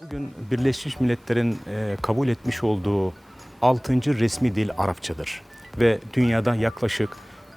Bugün Birleşmiş Milletler'in e, kabul etmiş olduğu 6. resmi dil Arapçadır ve dünyada yaklaşık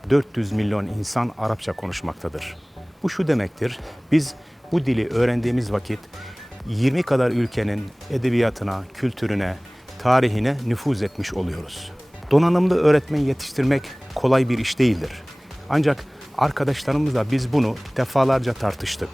400 milyon insan Arapça konuşmaktadır. Bu şu demektir, biz bu dili öğrendiğimiz vakit 20 kadar ülkenin edebiyatına, kültürüne, tarihine nüfuz etmiş oluyoruz. Donanımlı öğretmen yetiştirmek kolay bir iş değildir. Ancak arkadaşlarımızla biz bunu defalarca tartıştık.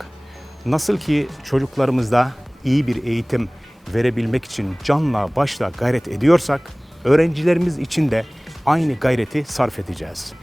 Nasıl ki çocuklarımızda iyi bir eğitim verebilmek için canla başla gayret ediyorsak, öğrencilerimiz için de aynı gayreti sarf edeceğiz.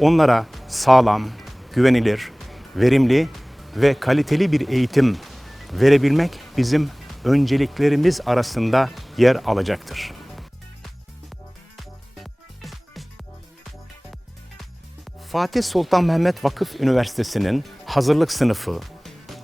Onlara sağlam, güvenilir, verimli ve kaliteli bir eğitim verebilmek bizim önceliklerimiz arasında yer alacaktır. Fatih Sultan Mehmet Vakıf Üniversitesi'nin hazırlık sınıfı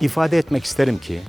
ifade etmek isterim ki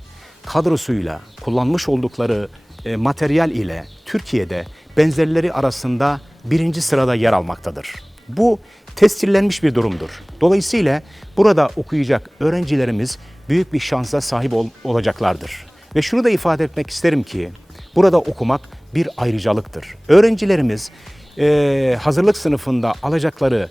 kadrosuyla kullanmış oldukları e, materyal ile Türkiye'de benzerleri arasında birinci sırada yer almaktadır. Bu tescillenmiş bir durumdur. Dolayısıyla burada okuyacak öğrencilerimiz büyük bir şansa sahip ol- olacaklardır. Ve şunu da ifade etmek isterim ki burada okumak bir ayrıcalıktır. Öğrencilerimiz e, hazırlık sınıfında alacakları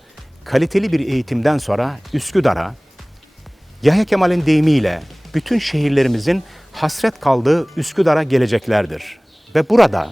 kaliteli bir eğitimden sonra Üsküdar'a Yahya Kemal'in deyimiyle bütün şehirlerimizin hasret kaldığı Üsküdar'a geleceklerdir. Ve burada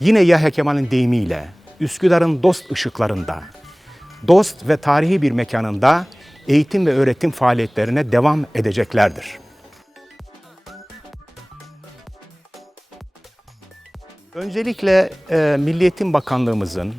yine Yahya Kemal'in deyimiyle Üsküdar'ın dost ışıklarında, dost ve tarihi bir mekanında eğitim ve öğretim faaliyetlerine devam edeceklerdir. Öncelikle e, Milli Bakanlığımızın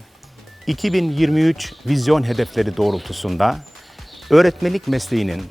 2023 vizyon hedefleri doğrultusunda öğretmenlik mesleğinin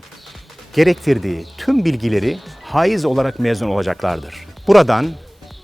gerektirdiği tüm bilgileri haiz olarak mezun olacaklardır. Buradan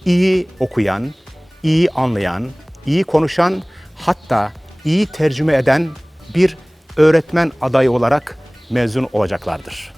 iyi okuyan, iyi anlayan, iyi konuşan, hatta iyi tercüme eden bir öğretmen adayı olarak mezun olacaklardır.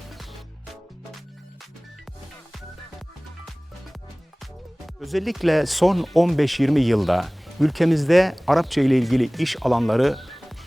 Özellikle son 15-20 yılda ülkemizde Arapça ile ilgili iş alanları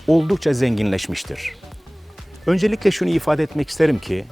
oldukça zenginleşmiştir. Öncelikle şunu ifade etmek isterim ki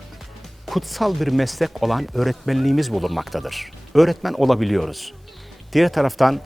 kutsal bir meslek olan öğretmenliğimiz bulunmaktadır. Öğretmen olabiliyoruz. Diğer taraftan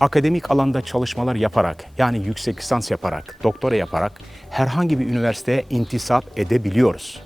akademik alanda çalışmalar yaparak yani yüksek lisans yaparak, doktora yaparak herhangi bir üniversiteye intisap edebiliyoruz.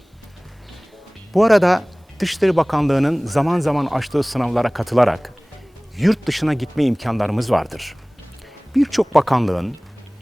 Bu arada Dışişleri Bakanlığı'nın zaman zaman açtığı sınavlara katılarak yurt dışına gitme imkanlarımız vardır. Birçok bakanlığın,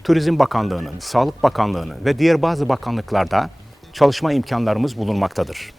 Turizm Bakanlığı'nın, Sağlık Bakanlığı'nın ve diğer bazı bakanlıklarda çalışma imkanlarımız bulunmaktadır.